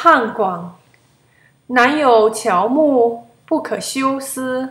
汉广，南有乔木，不可休思；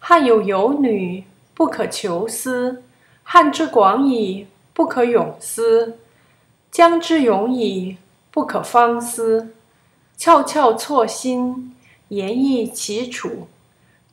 汉有游女，不可求思。汉之广矣，不可泳思；江之永矣，不可方思。翘翘错薪，言义其楚。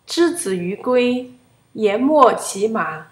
之子于归，言莫其马。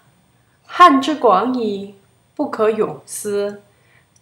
汉之广矣，不可泳思；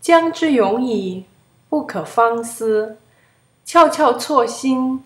江之永矣，不可方思。翘翘错薪，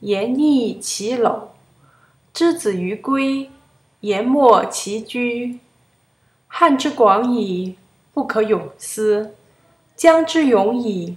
言逆其陋。之子于归，言莫其居。汉之广矣，不可泳思；江之永矣，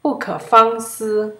不可方思。